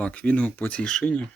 Так, відгук по цій шині,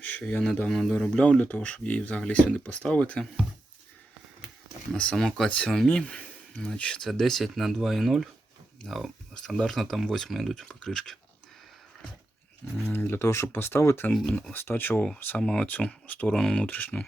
що я недавно доробляв для того, щоб її взагалі сюди поставити. На самокат Xiaomi. Значить, це 10 на 2.0. А стандартно там 8 йдуть покришки. Для того, щоб поставити, стачував саме оцю сторону внутрішню,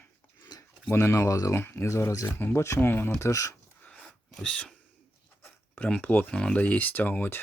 бо не налазило. І зараз, як ми бачимо, воно теж ось прям плотно треба її стягувати.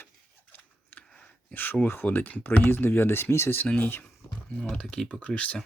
І що виходить? Проїздив я десь місяць на ній. Ну, такій покришці.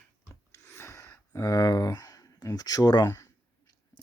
Е, вчора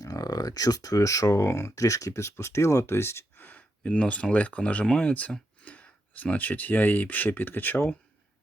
е, чувствую, що трішки підспустило, тобто відносно легко нажимається. Значить, я її ще підкачав.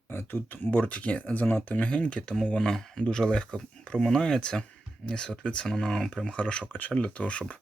Е, Тут бортики занадто м'ягенькі, тому вона дуже легко проминається. І, соответственно, вона прям хорошо качає для того, щоб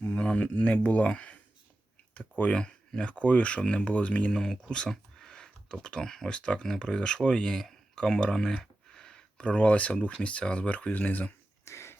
вона не була такою м'якою, щоб не було зміїного укуса. Тобто ось так не произошло і камера не прорвалася в двох місцях зверху і знизу.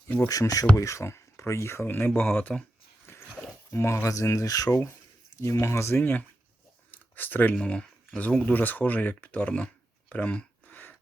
І в общем, що вийшло? Проїхав небагато. В магазин зайшов і в магазині стрельнуло. Звук дуже схожий, як петарда. Прям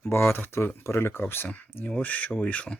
багато хто перелякався. І ось що вийшло.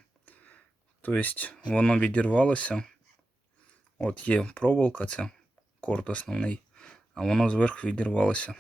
Тобто воно відірвалося. От є проволока, це корд основний, а воно зверху відірвалося.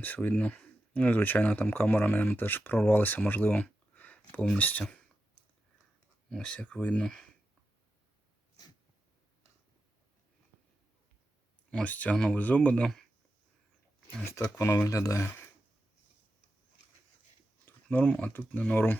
Ось видно. Ну і звичайно там камера, мабуть, теж прорвалася, можливо, повністю. Ось як видно. Ось тягнув із обода. Ось так воно виглядає. Тут норм, а тут не норм.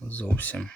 Зовсім.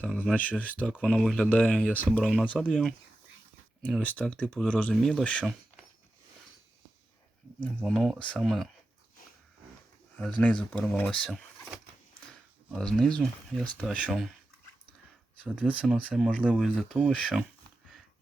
Так, значить, ось так воно виглядає. Я собрав назад його. І ось так, типу, зрозуміло, що воно саме знизу порвалося. А знизу я стачував. Соответственно, це можливо із-за того, що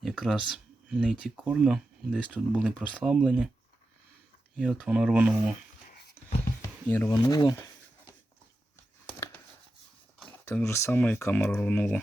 якраз ниті корда десь тут були прослаблені. І от воно рвануло. І рвануло. Так же само і камера рванула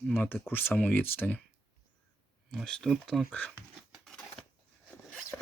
на таку ж саму відстань. Ось тут так.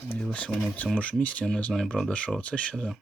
І ось воно в цьому ж місці, я не знаю, правда, що це ще за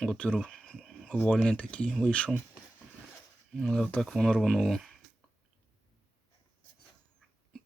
отвір вольний такий вийшов. Але отак воно рвануло.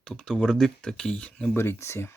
Тобто вердикт такий, не беріть ці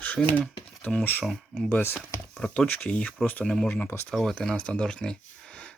шини, тому що без проточки їх просто не можна поставити на стандартний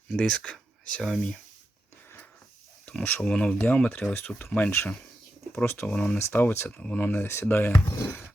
диск Xiaomi. Тому що воно в діаметрі ось тут менше. Просто воно не ставиться, воно не сідає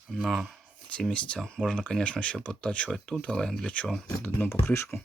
на ці місця. Можна, звісно, ще підтачувати тут, але для чого? Під одну покришку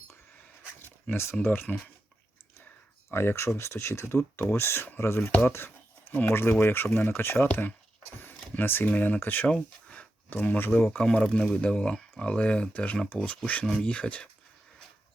нестандартно. А якщо сточити тут, то ось результат. Ну, можливо, якщо б не накачати, не сильно я накачав, то можливо камера б не видавила. Але теж на полуспущеному їхати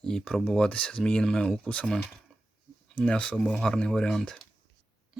і пробуватися зміїними укусами не особо гарний варіант.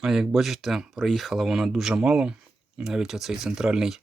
А як бачите, проїхала вона дуже мало. Навіть оцей центральний,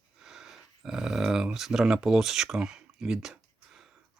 е, центральна полосочка від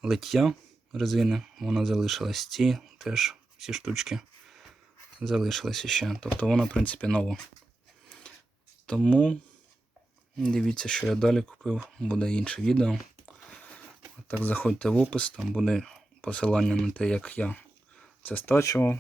лиття резини, вона залишилась. Ці теж ці штучки залишилися ще. Тобто вона, в принципі, нова. Тому дивіться, що я далі купив, буде інше відео. Так, заходьте в опис, там буде посилання на те, як я це стачував.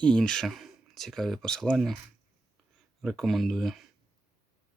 І інше цікаві посилання. Рекомендую.